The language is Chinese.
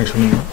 没什么用